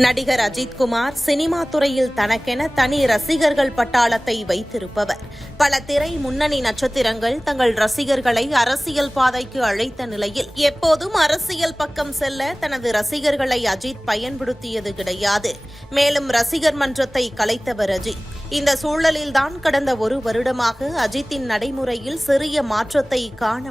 நடிகர் அஜித்குமார் சினிமா துறையில் தனக்கென தனி ரசிகர்கள் பட்டாளத்தை வைத்திருப்பவர். பல திரை முன்னணி நட்சத்திரங்கள் தங்கள் ரசிகர்களை அரசியல் பாதைக்கு அழைத்த நிலையில் எப்போதும் அரசியல் பக்கம் செல்ல தனது ரசிகர்களை அஜித் பயன்படுத்தியது கிடையாது. மேலும் ரசிகர் மன்றத்தை கலைத்தவர் அஜித். இந்த சூழலில்தான் கடந்த ஒரு வருடமாக அஜித்தின் நடைமுறையில் சிறிய மாற்றத்தை காண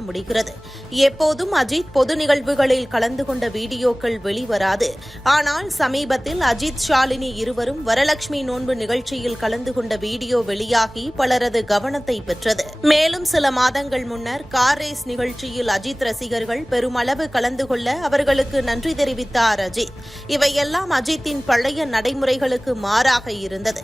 முடிகிறது. எப்போதும் அஜித் பொது நிகழ்வுகளில் கலந்து கொண்ட வீடியோக்கள் வெளிவராது. ஆனால் சமீபத்தில் அஜித் ஷாலினி இருவரும் வரலட்சுமி நோன்பு நிகழ்ச்சியில் கலந்து கொண்ட வீடியோ வெளியாகி பலரது கவனத்தை பெற்றது. மேலும் சில மாதங்கள் முன்னர் கார் ரேஸ் நிகழ்ச்சியில் அஜித் ரசிகர்கள் பெருமளவு கலந்து கொள்ள அவர்களுக்கு நன்றி தெரிவித்தார் அஜித். இவையெல்லாம் அஜித்தின் பழைய நடைமுறைகளுக்கு மாறாக இருந்தது.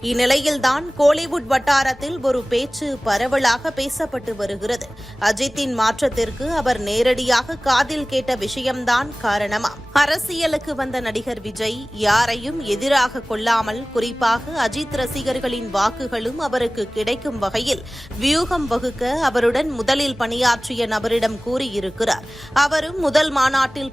இந்நிலையில் நிலையில்தான் கோலிவுட் வட்டாரத்தில் ஒரு பேச்சு பரவலாக பேசப்பட்டு வருகிறது. அஜித்தின் மாற்றத்திற்கு அவர் நேரடியாக காதில் கேட்ட விஷயம்தான் காரணமா? அரசியலுக்கு வந்த நடிகர் விஜய் யாரையும் எதிராக கொள்ளாமல் குறிப்பாக அஜித் ரசிகர்களின் வாக்குகளும் அவருக்கு கிடைக்கும் வகையில் வியூகம் வகுக்க அவருடன் முதலில் பணியாற்றிய நபரிடம் கூறியிருக்கிறார். அவரும் முதல் மாநாட்டில்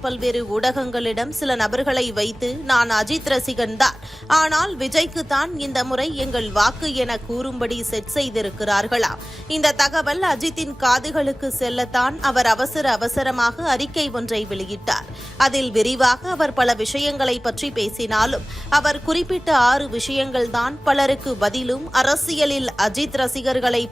பல்வேறு ஊடகங்களிடம் சில நபர்களை வைத்து நான் அஜித் ரசிகன்தான். ஆனால் விஜய்க்கு தான் இந்த முறை எங்கள் வாக்கு என கூறும்படி செட் செய்திருக்கிறார்களா? இந்த தகவல் அஜித்தின் காதுகளுக்கு செல்லத்தான் அவர் அவசர அவசரமாக அறிக்கை ஒன்றை வெளியிட்டார். அதில் விரிவாக அவர் பல விஷயங்களை பற்றி பேசினாலும் அவர் குறிப்பிட்ட ஆறு விஷயங்கள்தான் பலருக்கு பதிலும் அரசியலில் அஜித் ரசிகர்களை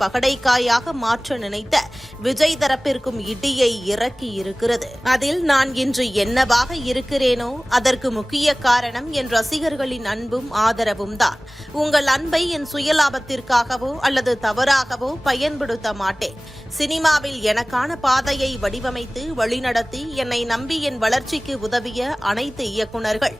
பகடைக்காயாக மாற்ற நினைத்த விஜய் தரப்பிற்கும் இடியை இறக்கி இருக்கிறது. அதில் நான் இன்று என்னவாக இருக்கிறேனோ அதற்கு முக்கிய காரணம் என் ரசிகர்களின் அன்பும் ஆதரவும் தான். உங்கள் அன்பை என் சுயலாபத்திற்காகவோ அல்லது தவறாகவோ பயன்படுத்த மாட்டேன். சினிமாவில் எனக்கான பாதையை வடிவமைத்து வழிநடத்தி என்னை நம்பி என் வளர்ச்சிக்கு உதவிய அனைத்து இயக்குநர்கள்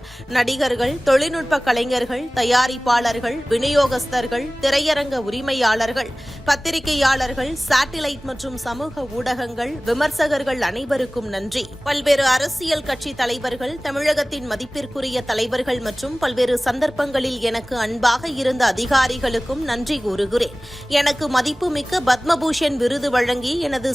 நடிகர்கள் தொழில்நுட்ப கலைஞர்கள் தயாரிப்பாளர்கள் விநியோகஸ்தர்கள் திரையரங்க உரிமையாளர்கள் பத்திரிகையாளர்கள் சாட்டிலைட் மற்றும் சமூக ஊடகங்கள் விமர்சகர்கள் அனைவருக்கும் நன்றி. பல்வேறு அரசியல் கட்சி தலைவர்கள் தமிழகத்தின் மதிப்பிற்குரிய தலைவர்கள் மற்றும் பல்வேறு சந்தர்ப்பங்களில் எனக்கு அன்பாக இருந்த அதிகாரிகளுக்கும் நன்றி கூறுகிறேன். எனக்கு மதிப்புமிக்க பத்மபூஷன் விருது வழங்கி எனது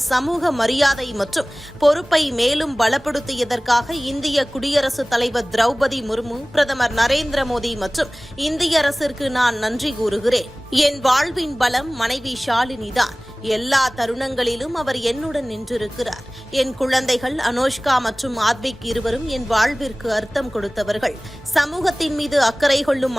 சமூக மரியாதை மற்றும் பொறுப்பை மேலும் பலப்படுத்தியதற்காக இந்திய குடியரசுத் தலைவர் திரௌபதி முர்மு பிரதமர் நரேந்திர மோடி மற்றும் இந்திய அரசிற்கு நான் நன்றி கூறுகிறேன். என் வாழ்வின் பலம் மனைவி ஷாலினிதான். எல்லா தருணங்களிலும் அவர் என்னுடன் நின்றிருக்கிறார். என் குழந்தைகள் அனோஷ்கா மற்றும் ஆத்விக் இருவரும் என் வாழ்விற்கு அர்த்தம் கொடுத்தவர்கள். சமூகத்தின் மீது அக்கறை கொள்ளும்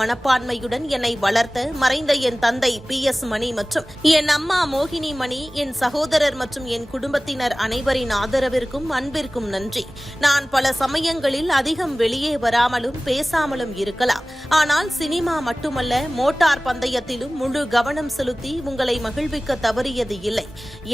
மனப்பான்மையுடன் என்னை வளர்த்த மறைந்த என் தந்தை பி எஸ் மணி மற்றும் என் அம்மா மோகினி மணி என் சகோதரர் மற்றும் என் குடும்பத்தினர் அனைவரின் ஆதரவிற்கும் அன்பிற்கும் நன்றி. நான் பல சமயங்களில் அதிகம் வெளியே வராமலும் பேசாமலும் இருக்கலாம். ஆனால் சினிமா மட்டுமல்ல மோட்டார் பந்தயத்திலும் முழு கவனம் செலுத்தி உங்களை மகிழ்விக்க தவறியது இல்லை.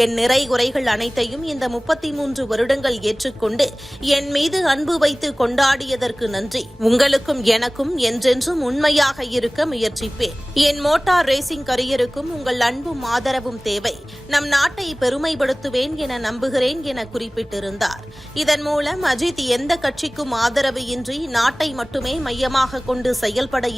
என் நிறை குறைகள் அனைத்தையும் இந்த முப்பத்தி மூன்று வருடங்கள் ஏற்றுக்கொண்டு என் மீது அன்பு வைத்து கொண்டாடியதற்கு நன்றி. உங்களுக்கும் எனக்கும் என்றென்றும் உண்மையாக இருக்க முயற்சிப்பேன். என் மோட்டார் ரேசிங் கரியருக்கும் உங்கள் அன்பும் ஆதரவும் தேவை. நம் நாட்டை பெருமைப்படுத்துவேன் என நம்புகிறேன் என குறிப்பிட்டிருந்தார். இதன் மூலம் அஜித் எந்த கட்சிக்கும் ஆதரவு இன்றி நாட்டை மட்டுமே மையமாக கொண்டு செயல்பட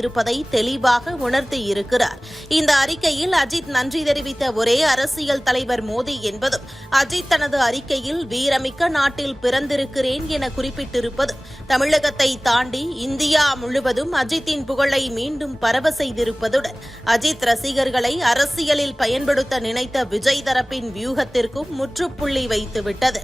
இருப்பதை தெளிவாக உணர்த்தி இருக்கிறார் இந்த அறிக்கையில் அஜித் நன்றி தெரிவித்த ஒரே அரசியல் தலைவர் மோடி என்பதும் அஜித் தனது அறிக்கையில் வீரமிக்க நாட்டில் பிறந்திருக்கிறேன் என குறிப்பிட்டிருப்பது தமிழகத்தை தாண்டி இந்தியா முழுவதும் அஜித்தின் புகழை மீண்டும் பரவ செய்திருப்பதுடன் அஜித் ரசிகர்களை அரசியலில் பயன்படுத்த நினைத்த விஜய் தரப்பின் வியூகத்திற்கும் முற்றுப்புள்ளி வைத்துவிட்டது.